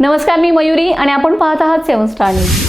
नमस्कार मी मयुरी आणि आपण पाहत आहात सेवन स्टार न्यूज.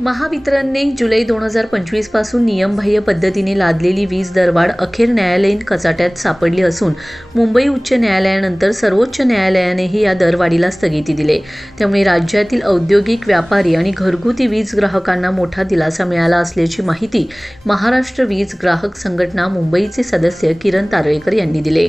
महावितरणने जुलै दोन हजार पंचवीसपासून नियमबाह्य पद्धतीने लादलेली वीज दरवाढ अखेर न्यायालयीन कचाट्यात सापडली असून मुंबई उच्च न्यायालयानंतर सर्वोच्च न्यायालयानेही या दरवाढीला स्थगिती दिली. त्यामुळे राज्यातील औद्योगिक व्यापारी आणि घरगुती वीज ग्राहकांना मोठा दिलासा मिळाला असल्याची माहिती महाराष्ट्र वीज ग्राहक संघटना मुंबईचे सदस्य किरण तारळेकर यांनी दिले.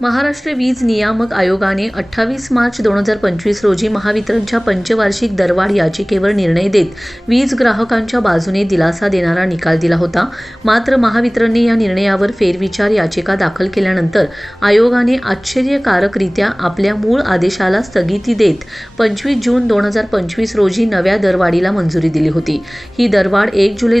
महाराष्ट्र वीज नियामक आयोगाने अठ्ठावीस मार्च दोन हजार पंचवीस रोजी महावितरणच्या पंचवार्षिक दरवाढ याचिकेवर निर्णय देत वीज ग्राहकांच्या बाजूने दिलासा देणारा निकाल दिला होता. मात्र महावितरणने या निर्णयावर फेरविचार याचिका दाखल केल्यानंतर आयोगाने आश्चर्यकारकरित्या आपल्या मूळ आदेशाला स्थगिती देत पंचवीस जून दोन हजार पंचवीस रोजी नव्या दरवाढीला मंजुरी दिली होती. ही दरवाढ एक जुलै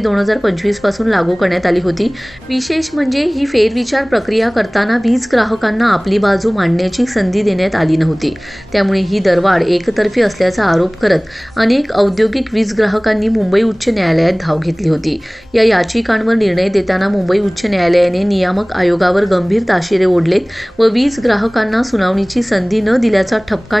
दोन हजार पंचवीसपासून लागू करण्यात आली होती. विशेष म्हणजे ही फेरविचार प्रक्रिया करताना वीज ग्राहकांना आपली बाजू मांडण्याची संधी देण्यात आली नव्हती. त्यामुळे ही दरवाढ एकतर्फी असल्याचा आरोप करत अनेक औद्योगिक वीज ग्राहकांनी मुंबई उच्च न्यायालयात धाव घेतली होती. या याचिकांवर निर्णय देताना मुंबई उच्च न्यायालयाने नियामक आयोगावर गंभीर ताशिरे ओढलेत व वीज ग्राहकांना सुनावणीची संधी न दिल्याचा ठपका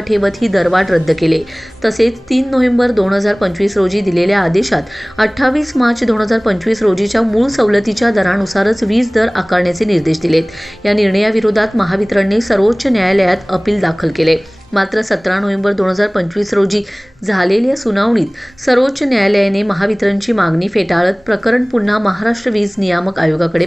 ठेवत ही दरवाढ रद्द केले. तसेच तीन नोव्हेंबर दोन हजार पंचवीस रोजी दिलेल्या आदेशात अठ्ठावीस मार्च दोन हजार पंचवीस रोजीच्या मूळ सवलतीच्या दरानुसारच वीज दर आकारण्याचे निर्देश दिलेत. या निर्णयाविरोधात महावितरणने सर्वोच्च न्यायालयात अपील दाखल केले. मात्र सतरा नोव्हेंबर दोन हजार पंचवीस रोजी झालेल्या सुनावणीत सर्वोच्च न्यायालयाने महावितरणची मागणी फेटाळत प्रकरण पुन्हा महाराष्ट्र वीज नियामक आयोगाकडे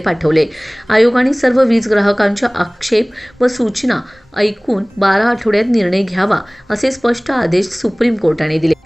पाठवले. आयोगाने सर्व वीज ग्राहकांच्या आक्षेप व सूचना ऐकून बारा आठवड्यात निर्णय घ्यावा असे स्पष्ट आदेश सुप्रीम कोर्टाने दिले.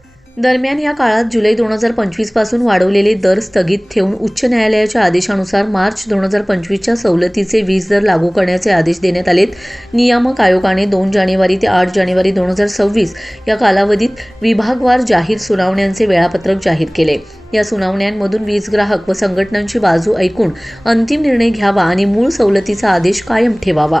दरम्यान या काळात जुलै दोन हजार पंचवीसपासून वाढवलेले दर स्थगित ठेवून उच्च न्यायालयाच्या आदेशानुसार मार्च दोन हजार पंचवीसच्या सवलतीचे वीज दर लागू करण्याचे आदेश देण्यात आलेत. नियामक आयोगाने दोन जानेवारी ते आठ जानेवारी दोन हजार सव्वीस या कालावधीत विभागवार जाहीर सुनावण्यांचे वेळापत्रक जाहीर केले. या सुनावण्यांमधून वीज ग्राहक व संघटनांची बाजू ऐकून अंतिम निर्णय घ्यावा आणि मूळ सवलतीचा आदेश कायम ठेवावा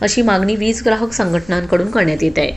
अशी मागणी वीज ग्राहक संघटनांकडून करण्यात येत आहे.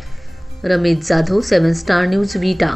Ramesh Jadhav seven star news Vita.